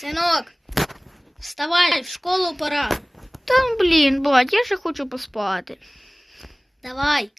Синок, вставай, в школу пора. Та блін, бать, я ще хочу поспати. Давай.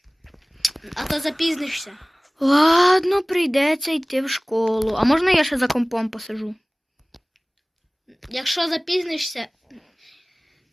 А то запізнишся. Ладно, прийдеться йти в школу. А можна я ще за компом посижу? Якщо запізнишся,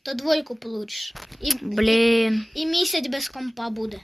то двойку получиш. І, Блін. і місяць без компа буде.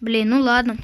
Блін, ну ладно.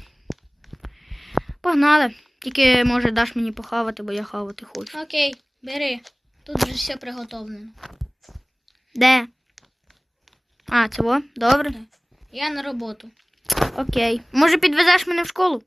Погнали. Тільки, може, даш мені похавати, бо я хавати хочу. Окей, бери. Тут вже все приготовлено. Де? А, во? Добре. Я на роботу. Окей. Може, підвезеш мене в школу?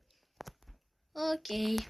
Окей.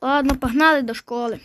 Ладно, погнали до школи.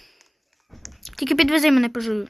Тільки підвези мене пожую.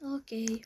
Окей.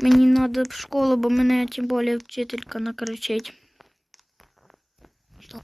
Мені треба в школу, бо мене тим більше вчителька накричить. Що?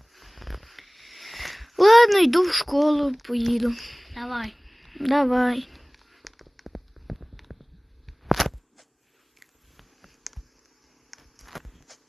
Ладно, йду в школу, поїду. Давай. Давай.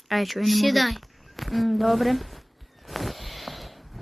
А я чого я не можу? Сідай. Добре.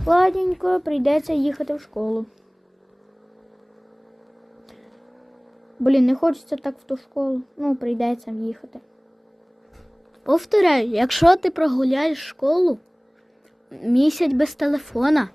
Ладненько, прийдеться їхати в школу. Блін, не хочеться так в ту школу. Ну, прийдеться їхати. Повторяю, якщо ти прогуляєш школу, місяць без телефона.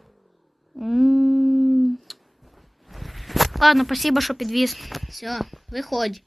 Ладно, спасибо, що підвіз. Все, виходь.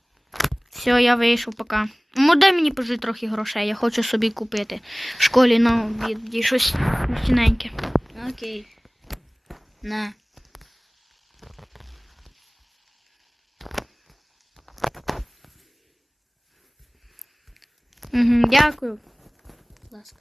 Все, я вийшов пока. Ну, дай мені пожити трохи грошей, я хочу собі купити в школі на обід і щось смачненьке. Окей. На. Угу, дякую. Будь ласка.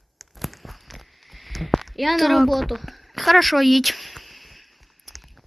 Я Так. на роботу. Хорошо, їдь.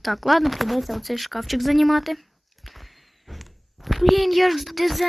Так, ладно, придеться оцей шкафчик займати. Блін, я ж ДЗ.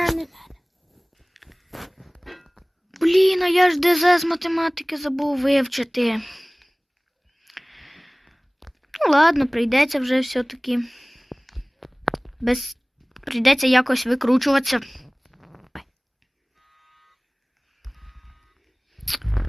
Блін, а я ж ДЗ з математики забув вивчити. Ну, ладно, прийдеться вже все-таки. Без... Прийдеться якось викручуватися.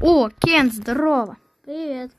О, Кен, здорово. Привіт.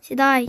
Сідай.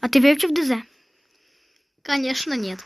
А ти вивчив ДЗ? Конечно, нет.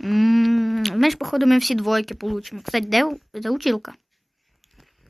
М, Знаєш, походу, ми всі двойки получимо. Кстати, де де училка?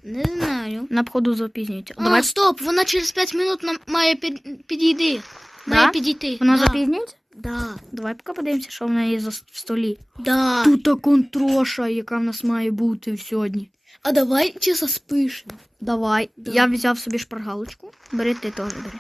Не знаю. На походу запізнюється. А, Давай. стоп, вона через 5 минут нам має під... підійти. Да? Підійти. Вона да. запізнюється? Да. Давай поки подивимося, що в неї за с- в столі. Да. Тут та контроша, яка в нас має бути сьогодні. А давай чи заспишемо? Давай. Да. Я взяв собі шпаргалочку. Бери, ти теж бери.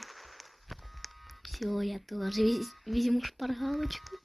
Все, я теж візьму шпаргалочку.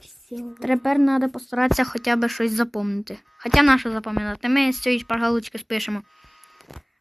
Все. Тепер треба постаратися хоча б щось запомнити. Хоча нащо запам'ятати? Ми з цієї шпаргалочки спишемо.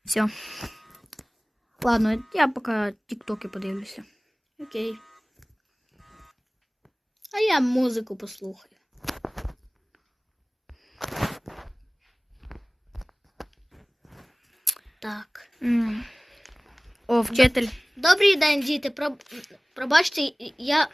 Все. Ладно, я поки тіктоки подивлюся. Окей. А я музику послухаю. Так. М. О, вчитель. Добрий день, діти. Про... Пробачте, я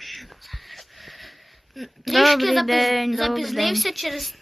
трішки Добрий запіз- день, добрий запізнився через...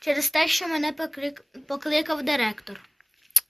через те, що мене поклик... покликав директор.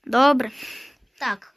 Добре. Так,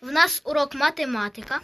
в нас урок математика.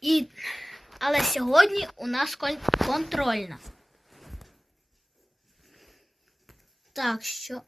І... Але сьогодні у нас кон- контрольна. Так що.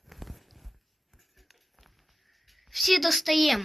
Всі достаємо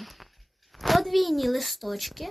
подвійні листочки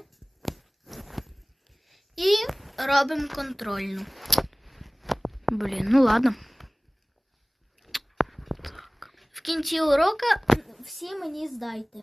і робимо контрольну. Блін, ну ладно. В кінці урока всі мені здайте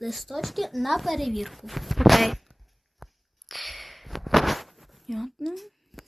листочки на перевірку. Окей. Понятно.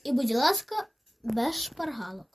І, будь ласка, без шпаргалок.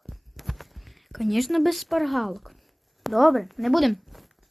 Звісно, без спаргалок. Добре, не будемо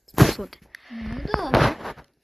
спрашувати. Ну, добре.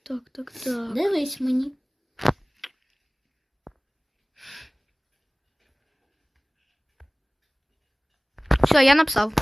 Так, так, так. Дивись мені. Все, я написав.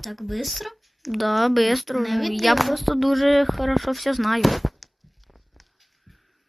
Так бистро. Да, быстро. Я просто дуже хорошо все знаю.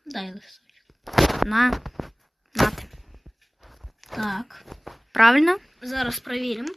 Дай листочок. На. Нате. Так. Правильно? Зараз провіримо.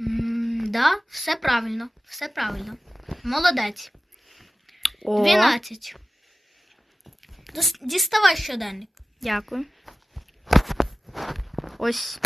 М, Да, все правильно. Все правильно. Молодець. О, 12. Дос- Діставай щоденник. Дякую. Ось.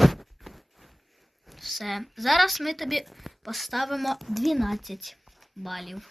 Все. Зараз ми тобі поставимо 12 балів.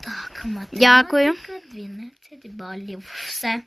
Так, математика. Дякую. 12 балів. Все.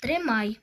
Тримай.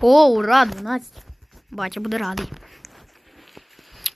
О, ура, 12. Батя буде радий.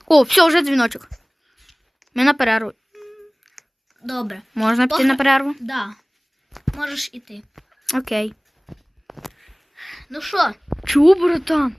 О, все, вже дзвіночок. Ми на перерву. Добре. Можна піти Погра- на перерву? Да. Можеш іти. Окей. Ну що, Чу, братан?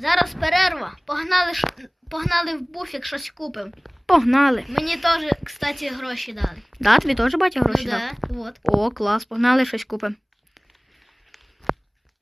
зараз перерва. Погнали, ш- погнали в буфік, щось купимо. Погнали. Мені теж, кстати, гроші дали. Да, тобі теж батя гроші ну, дав? да, от. О, клас, погнали щось купимо.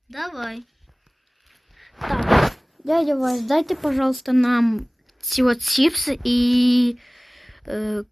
Давай. Так, дядя Вась, дайте, пожалуйста, нам ці от чіпси і е,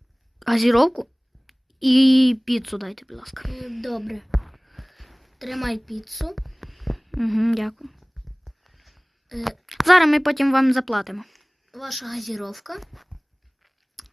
газіровку і піцу дайте, будь ласка. Добре. Тримай піцу. Угу, дякую. Е, Зараз ми потім вам заплатимо. Ваша газіровка.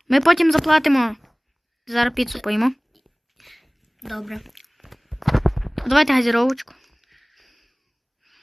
Ми потім заплатимо. Зараз піцу поїмо. Добре. Давайте газіровочку.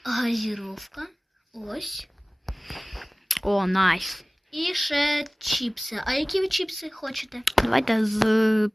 Газіровка. Ось. О, найс. І ще чіпси. А які ви чіпси хочете? Давайте з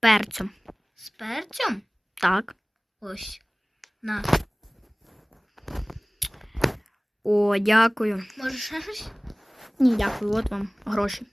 перцем. З перцем? Так. Ось. На. О, дякую. Може ще щось? Ні, дякую, от вам гроші.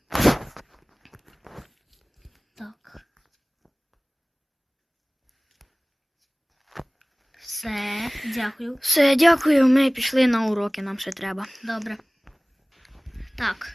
Так. Все, дякую. Все, дякую. Ми пішли на уроки, нам ще треба. Добре. Так.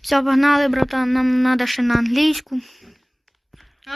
Все, погнали, братан, нам треба ще на англійську.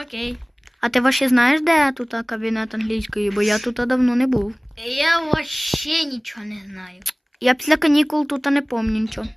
Окей. А ти вообще знаєш, де тут кабінет англійської, бо я тут давно не був. Я вообще нічого не знаю. Я після канікул тут не пам'ятаю нічого.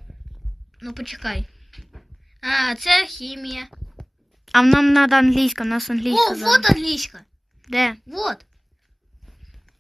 Ну почекай. А, це хімія. А нам треба англійська, в нас англійська. О, зараз. вот англійська. Де? Вот.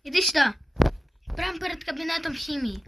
Іди сюди. Прямо перед кабінетом хімії.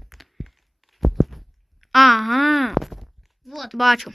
Ага, Вот. бачу.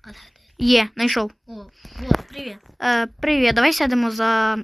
Отгадай. Є, знайшов. О, вот, привіт. Е, привіт, давай сядемо за.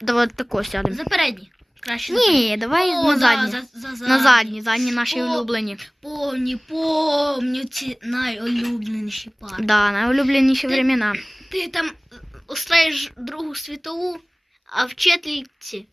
Давай тако сядемо. За передні. Краще за. Ні, давай О, на да, задні. за, за, задні. На задні, задні наші О. улюблені. Помні, помню ці найулюбленіші пари. Да, найулюбленіші времена. Ти там е, устраєш Другу світову, а вчительці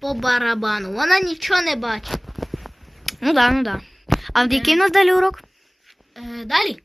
по барабану. Вона нічого не бачить. Ну да, ну да. А в який в нас далі урок? Е, далі,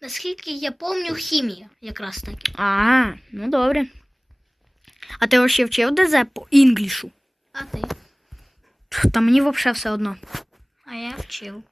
наскільки я пам'ятаю, хімія якраз таки. А, ну добре. А ти вообще вчив ДЗ по інглішу? А ти? Та мені взагалі все одно. А я вчив.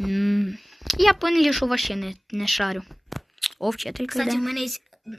М, Я по інглішу вообще не, не шарю. О, вчителька Кстати, в йде. мене є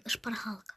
шпаргалка.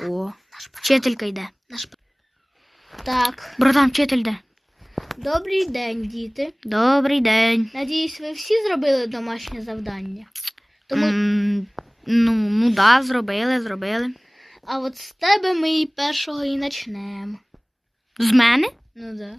О, вчителька йде. на шпар... Так, Братан, вчитель йде. добрий день, діти. Добрий день. Надіюсь, ви всі зробили домашнє завдання. Тому, М, ну, ну да, зробили, зробили. а от з тебе ми і першого і почнемо. З мене? Ну да.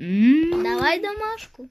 М, Давай домашку.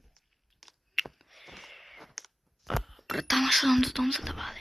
Братан, а що нам додому задавали?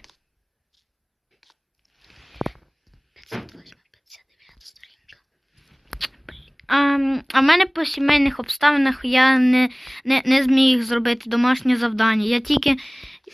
А, а в мене по сімейних обставинах я не, не, не зміг зробити домашнє завдання. Я тільки,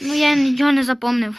ну я нічого не запомнив.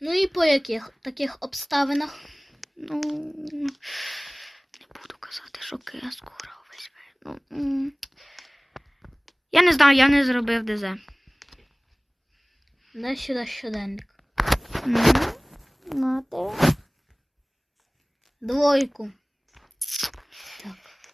Ну і по яких таких обставинах? Ну, не буду казати, що кеску грав весь ну. Я не знаю, я не зробив ДЗ. Дай сюди щоденник. Мати. Двойку.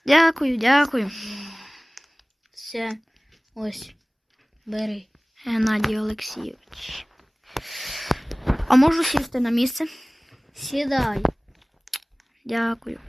Дякую, дякую. Все. Ось. Бери. Геннадій Олексійович. А можу сісти на місце? Сідай. Дякую.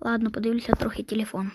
Ладно, подивлюся трохи телефон.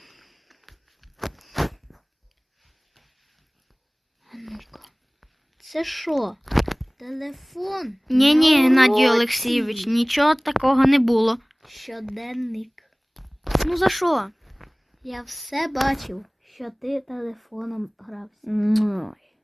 Ну-ка. Це що? Телефон. Ні, ні, на Геннадій. Олексійович, нічого такого не було. Щоденник. Ну за що? Я все бачив, що ти телефоном грався. Ой.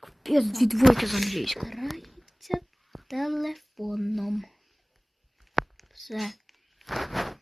Капець, дві двойки з англійською. Грається телефоном. Все.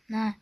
На.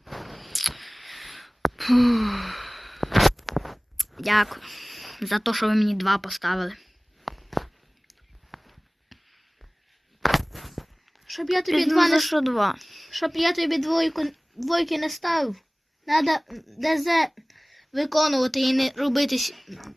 Дякую за те, що ви мені два поставили. Щоб я тобі два не що два? щоб я тобі двойку двойки не ставив. Надо ДЗ виконувати і не робити с-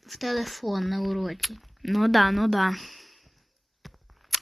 в телефон на уроці. Ну да, ну да.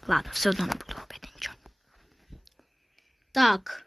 Ладно, все одно не буду робити нічого. Так.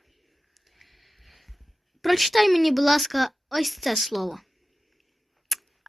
Прочитай мені, будь ласка, ось це слово.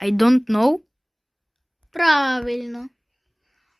I don't know. Правильно.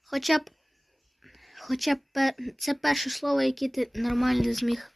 Хоча б. Хоча пер- це перше слово, яке ти нормально зміг.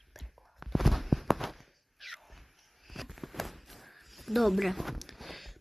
Добре.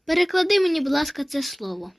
Переклади мені, будь ласка, це слово.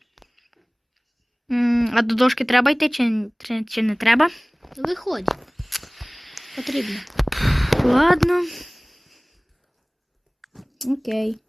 А до дошки треба йти чи, чи, чи не треба? Виходь. Потрібно. Ладно. Окей.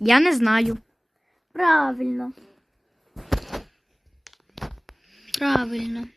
Я не знаю. Правильно. Правильно.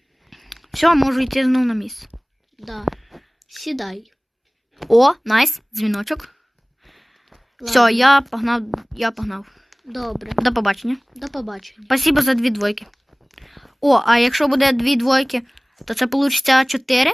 Все, можу йти знову на місце. Да. Сідай. О, найс, дзвіночок. Все, я погнав, я погнав. Добре. До побачення. До побачення. Спасибо за дві двойки. О, а якщо буде дві двойки, то це вийде чотири.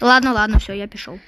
Ладно, ладно, все, я пішов.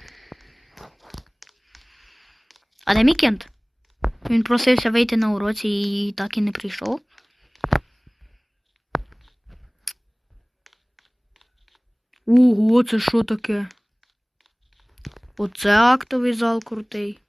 А де мій кент? Він просився вийти на уроці і так і не прийшов. Ого, це що таке? Оце актовий зал крутий.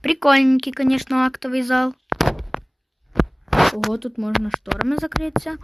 Прикольненький, конечно, актовий зал. Ого, тут можна шторами закритися.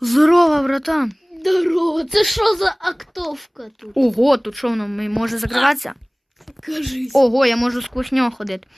Здорово, братан! Здорово, це що за актовка тут? Ого, тут що воно може закриватися? Кажись. Ого, я можу сквозь нього ходити.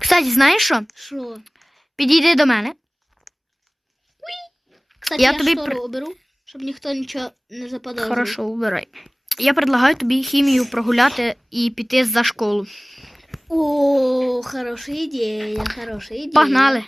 Кстати, знаєш що? Що? Підійди до мене. Кстати, Я я, тобі штору при- оберу, щоб ніхто нічого не заподозрив. Хорошо, убирай. Я предлагаю тобі хімію прогуляти і піти за школу. О, хороша ідея, хороша ідея. Погнали.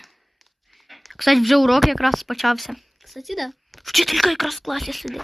Кстати, вже урок якраз почався. Кстати, да. Вчителька якраз в класі сидить.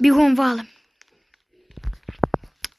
Бігом валим.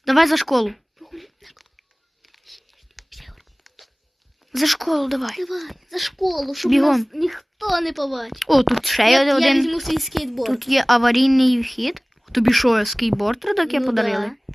Давай за школу. За школу давай. Давай, за школу, щоб Бігом. нас ніхто не побачив. О, тут ще Я, є я один. візьму свій скейтборд. Тут є аварійний вхід. Тобі що, скейтборд таке Ну подарили? да.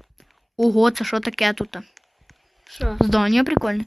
Ого, це що таке тут? Що? Здання прикольне.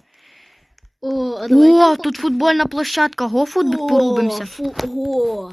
О, а давай О, там тут футбольна площадка. Го футбол О, порубимося. Фу... О.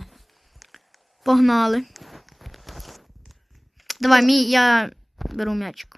Погнали. Давай, мій, я беру м'ячик.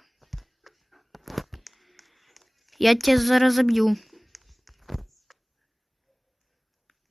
Я тебе зараз заб'ю.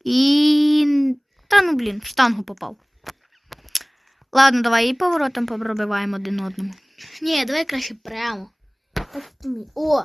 І. Та ну блін, в штангу попав. Ладно, давай і поворотом попробиваємо один одному. Ні, давай краще прямо. Так. О!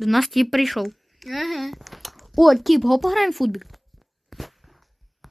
До нас тіп прийшов. Ага. О, тіп, го пограємо в футбік.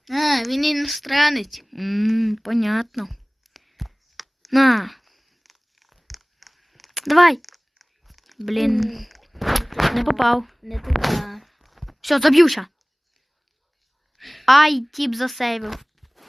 А, він іностранець. Ммм, понятно. На. Давай. Блін, не попав. Не туди. Все, заб'юся. Ай, тіп засейвив.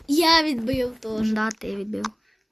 Я відбив теж. Да, ти відбив.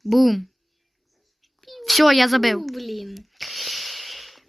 Бум. Все, я забив. Ну, блін.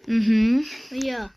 Угу. Як?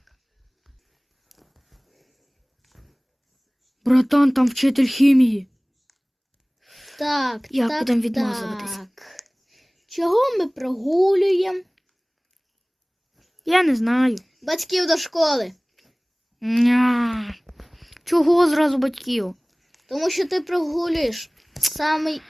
Братан, там вчитель хімії. Так, Як так, будемо відмазуватись? Так. Чого ми прогулюємо? Я не знаю. Батьків до школи. Ня. Чого зразу батьків? Тому що ти прогулюєш самий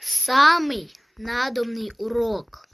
самий надомний урок.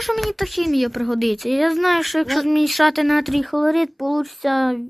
Що мені та хімія пригодиться? Я знаю, що якщо змішати натрій хлорид, получиться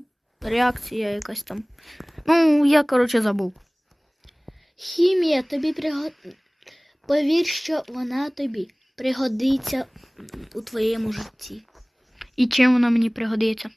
реакція якась там. Ну, я, коротше, забув. Хімія тобі пригод... Повір, що вона тобі пригодиться у твоєму житті. І чим вона мені пригодиться?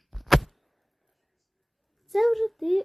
Це вже ти.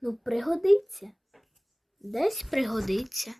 Ну, пригодиться. Десь пригодиться.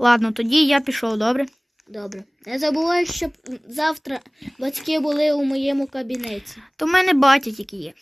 Ладно, тоді я пішов, добре? Добре. Не забувай, щоб завтра батьки були у моєму кабінеті. То в мене батя тільки є.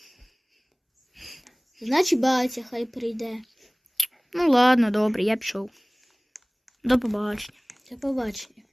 Значить, батя хай прийде. Ну ладно, добре, я пішов. До побачення. До побачення.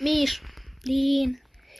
Міш, блін.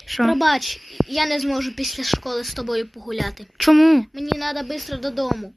Що? Пробач, я не зможу після школи з тобою погуляти. Чому? Мені треба швидко додому.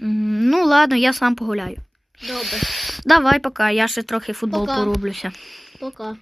М, Ну ладно, я сам погуляю. Добре, Давай пока, я ще трохи футбол Пока. порублюся. пока.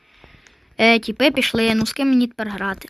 Е, тіпи пішли, ну з ким мені тепер грати?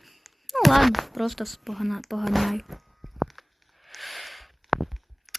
Ну ладно, просто спогана- поганяю.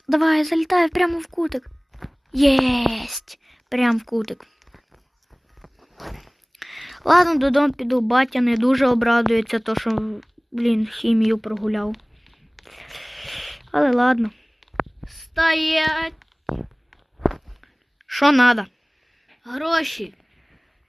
Давай, залітай прямо в кутик. Єсть! Прям в кутик. Ладно, додому піду, батя не дуже обрадується, то що, блін, хімію прогуляв. Але ладно. Стоять Що надо? гроші.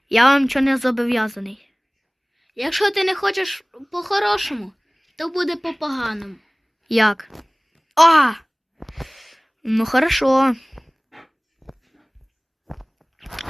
Я вам нічого не зобов'язаний. Якщо ти не хочеш по-хорошому, то буде по-поганому. Як? А! Ну хорошо.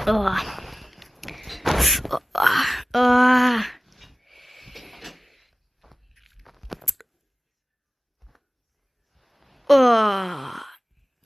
А. А.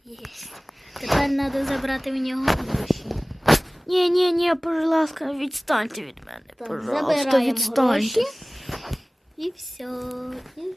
Єсть. Тепер треба забрати в нього гроші. Ні, ні, ні, будь ласка, відстаньте від мене. Так, Пожалуйста, забираємо відстаньте. гроші. І все,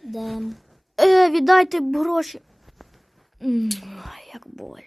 йдемо. Е, віддайте б гроші. М, ай, Як больно.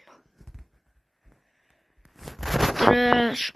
Треш.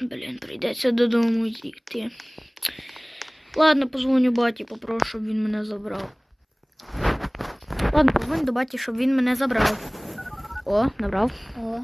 Блін, прийдеться додому йти. Ладно, позвоню баті, попрошу, щоб він мене забрав. Ладно, позвоню до баті, щоб він мене забрав. О, набрав. О.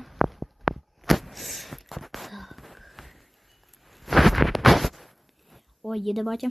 О, їде батя.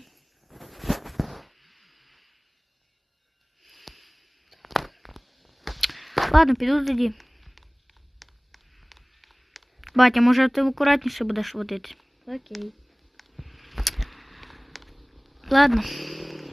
Ладно, піду тоді. Батя, може ти акуратніше будеш водити? Окей. Ладно.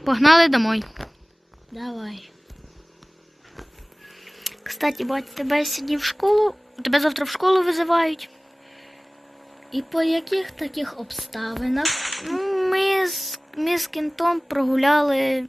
Погнали домой. Давай. Кстати, батя, тебе сьогодні в школу. Тебе завтра в школу визивають. І по яких таких обставинах? Ну, ми з, ми з кінтом прогуляли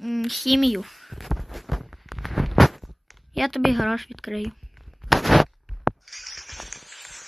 м, хімію. Я тобі гараж відкрию.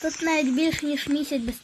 Тут навіть більше, ніж місяць без,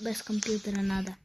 без комп'ютера треба.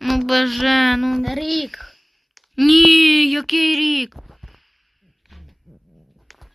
Ну, боже, ну. Рік. Ні, який рік?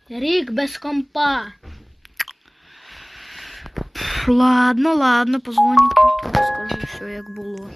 Рік без компа. Ладно, ладно, позвоню кінту, скажу, що як було.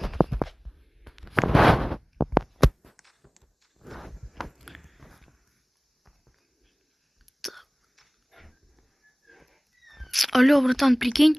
Алло, братан, прикинь.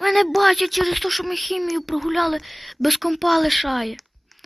Мене бачать через те, що ми хімію прогуляли, без компа лишає.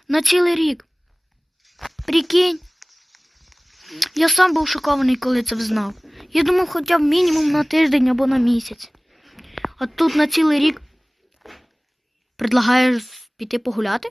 На цілий рік. Прикинь. Я сам був шокований, коли це взнав. Я думав, хоча б мінімум на тиждень або на місяць. А тут на цілий рік предлагаєш піти погуляти?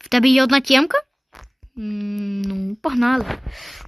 В тебе є одна тємка? Ну, погнали.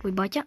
Ой, батя.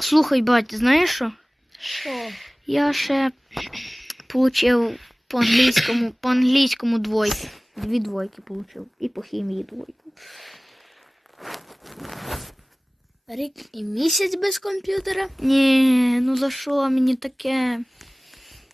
Слухай, батя, знаєш що? Що? Я ще получив по англійському, по англійському двойки. Дві двойки получив. І по хімії двойку. Рік і місяць без комп'ютера? Ні, ну за що мені таке?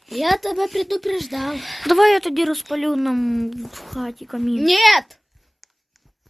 Я тебе предупреждав. Давай я тоді розпалю нам в хаті камін. Нет!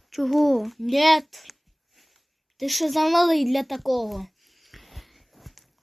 Чого? Нет. Ти ще замалий для такого.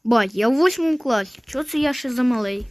Бать, я в восьмому класі. Чого це я ще замалий?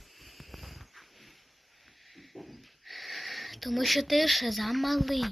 Тому що ти ще замалий.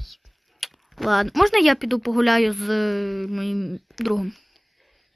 Ладно, можна я піду погуляю з е, моїм другом?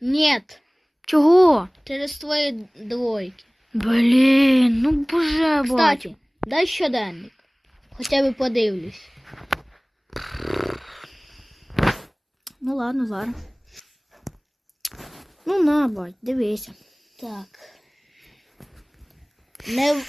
Нет. Чого? Через твої двойки. Блін, ну боже, бать. Кстати, дай щоденник. Хоча б подивлюсь. Ну ладно, зараз. Ну на, бать, дивися. Так. Не,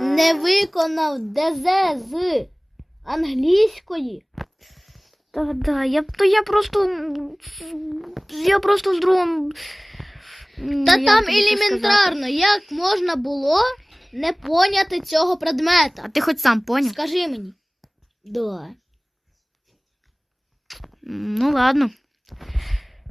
не виконав ДЗ з англійської. Так, да, я, то я просто. Я просто з другом. Та як там елементарно, як можна було не поняти цього предмета? А ти хоч сам поняв? Скажи мені. Да. Ну ладно.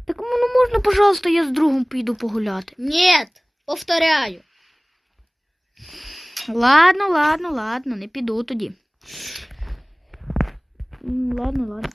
Так ну можна, пожалуйста, я з другом піду погуляти. Ні, повторяю. Ладно, ладно, ладно, не піду тоді. Ладно, ладно.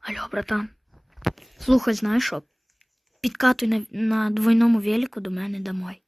Алло, братан. Слухай, знаєш що? Підкатуй на, на двойному велику до мене домой.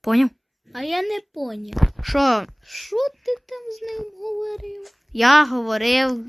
Поняв? А я не поняв. Що? Що ти там з ним говорив? Я говорив,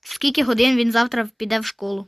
скільки годин він завтра піде в школу.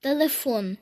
Телефон.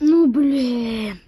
Ну, блін.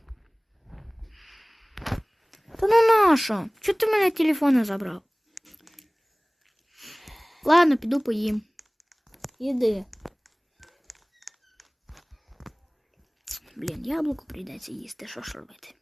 Та ну нащо? Чого ти мене телефон забрав? Ладно, піду поїм. Іди. Блін, яблуко прийдеться їсти, що ж робити?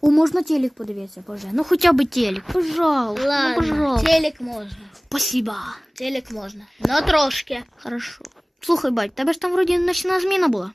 О, можна телек подивитися, боже. Ну хоча б телек, пожалуйста. Ну, Ладно, пожалуйста. телек можна. Спасибо. Телек можна. Ну трошки. Хорошо. Слухай, бать, тебе ж там вроді ночна зміна була.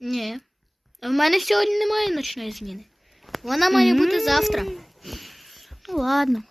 Ні. В мене сьогодні немає ночної зміни. Вона має бути М. завтра. Ну ладно.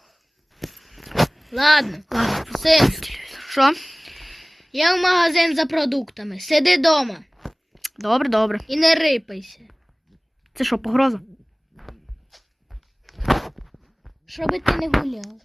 Ладно. Ладно. Син, Що? я в магазин за продуктами. Сиди дома Добре, добре. і не рипайся. Це що, погроза? Щоби ти не гуляв.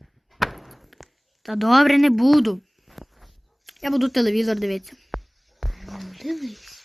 Та добре, не буду. Я буду телевізор дивитися. Дивись.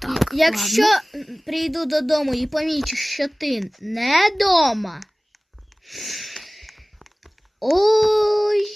Так, Якщо ладно. прийду додому і помічу, що ти не дома. Ой,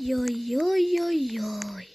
ой, ой, ой, ой.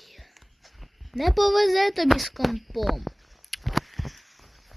Не повезе тобі з компом.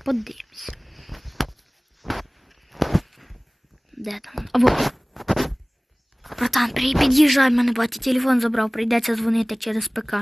Подивимось. Де там? А во. Братан, під'їжджай, мене батя телефон забрав, прийдеться дзвонити через ПК.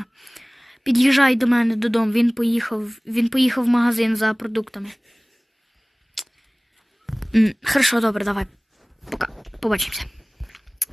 Під'їжджай до мене додому. Він поїхав, він поїхав в магазин за продуктами. Хорошо, добре, давай. Пока. Побачимося.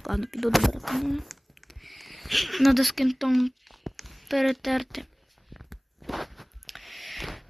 Ладно, піду до братана. Надо з кентом перетерти.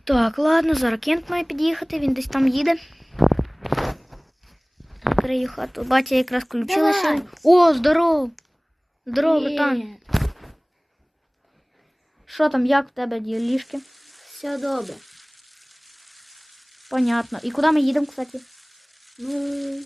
Так, ладно, зараз Кент має під'їхати, він десь там їде. Закрию хату. Батя якраз включилася. О, здоров! Здоров, братан. Що там, як в тебе ділішки? Все добре. Понятно. І куди ми їдемо, кстати? Ну,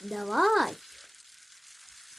давай.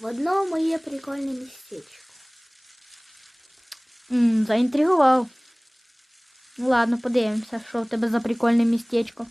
В одно моє прикольне містечко. М, заінтригував. Ну ладно, подивимося, що в тебе за прикольне містечко.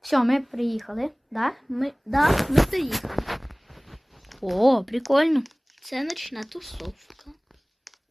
Все, ми приїхали, да? Ми, да, ми приїхали. О, прикольно. Це ночна тусовка.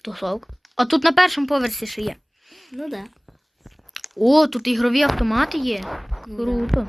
Тусовка. А тут на першому поверсі ще є. Ну да. О, тут ігрові автомати є. Ну. Круто.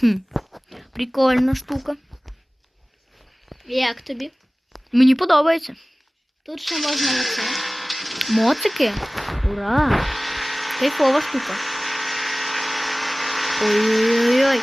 Хм. Прикольна штука. Як тобі? Мені подобається. Тут ще можна оце. Моцики? Ура! Кайфова штука. Ой-ой-ой.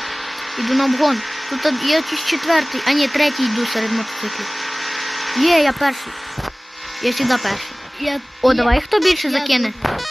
Іду на обгон. Тут я четвертий, а ні, третій йду серед мотоциклів. Є, я перший. Я завжди перший. Я, О, я- давай хто більше я закине. дуже.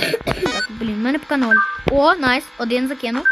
Так, блін, в мене поки ноль. О, найс. Один закинув.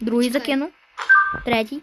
Другий Чекай. закинув. Третій.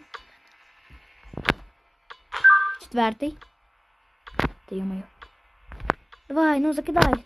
Четвертий. Ти йомаю. Давай, ну закидайся.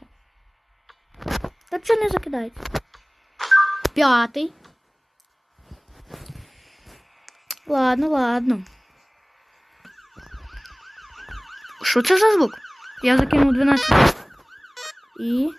Та чого не закидається? П'ятий. Ладно, ладно. Що це за звук? Я закинув 12. І.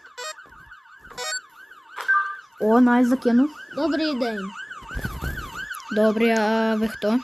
О, найс закинув. Добрий день. Добре, а ви хто?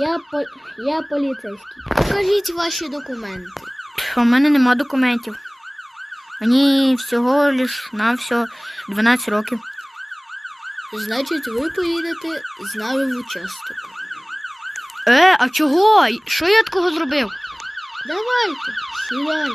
Я, по... я поліцейський. Покажіть ваші документи. У мене нема документів. Мені всього лиш на все 12 років. Значить, ви поїдете з нами в участок. Е, а чого? Що я такого зробив? Давайте, сідайте.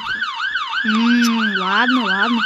Ммм, ладно, ладно.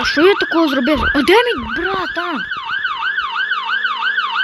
А що я такого зробив? А де мій брат там?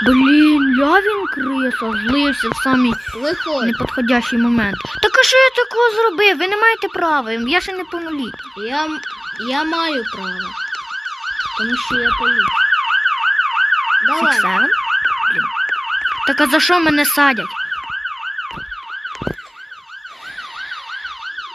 Блін, я він криса, злився в самий неподходящий момент. Так а що я такого зробив? Ви не маєте права, я ще не повнолітній. Я, я маю право. Тому що я поліція. Давай. Блін. Так а за що мене садять?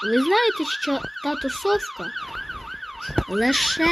Ви знаєте, що та тусовка лише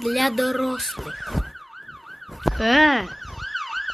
для дорослих. Е.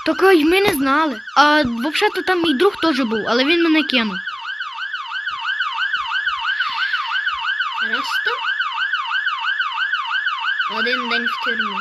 Так й ми не знали. А взагалі там мій друг теж був, але він мене кинув. Так. Один день в тюрмі.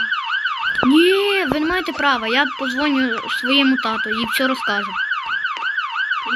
Ні, ви не маєте права. Я позвоню своєму тату і все розкажу.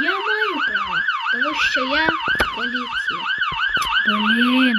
Я маю право, тому що я поліція. Блін.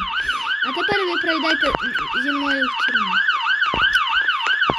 А тепер ви пройдете зі мною в тюрму.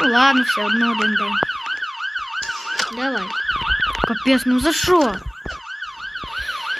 Ну ладно, все одно один день. Давай, Капець, ну за що?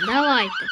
давайте.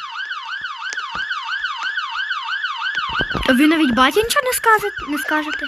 А ви навіть баті нічого не скажете? Не скажете?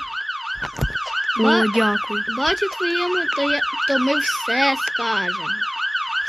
О, дякую. Бачу твоєму, то, я, то ми все скажемо.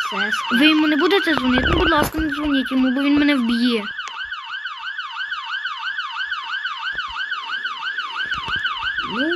Все Ви йому не будете дзвонити? Ну, будь ласка, не дзвоніть йому, бо він мене вб'є. Ну,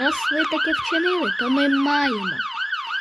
раз ви таке вчинили, то ми маємо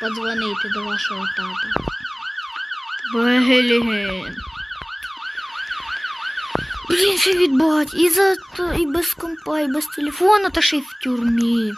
подзвонити до вашого тата. Блін. Блін, що відбувати. І за то, і без компа, і без телефона, та ще й в тюрмі.